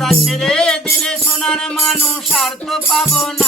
আমরা ছেড়ে দিলে সোনার মানুষ আর তো পাবো না।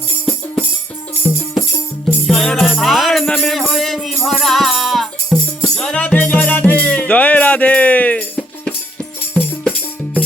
রাধে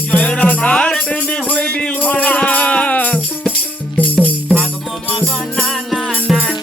জয় রাধার প্রেমে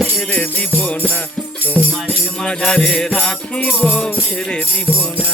ছেড়ে দিব না। তোমার তোমার মাজারে রাখিব ছেড়ে দিব না।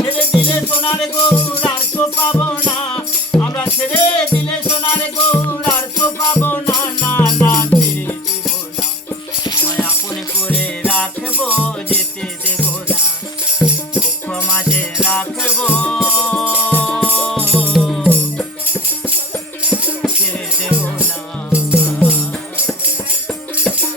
ছেড়ে দিলে সোনার গৌর আর তো পাবো না। আমরা ছেড়ে দিলে সোনার গৌর আর তো পাবো না না না ছেড়ে দেব না। আপন করে রাখব যেতে।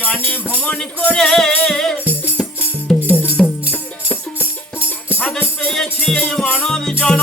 জানে ভ্রমণ করে সাধন পেয়েছি এই মানব জন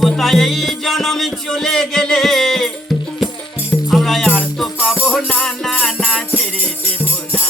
কোথায় এই জনম চলে গেলে? আমরা আর তো পাবো না না না, ছেড়ে দেব না।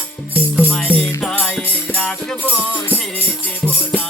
তোমার হৃদয়ে রাখব, ছেড়ে দেব না।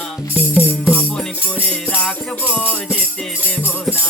আপন করে রাখব, যেতে দেব না।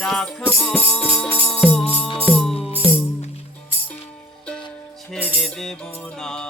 রাখব। দেব না।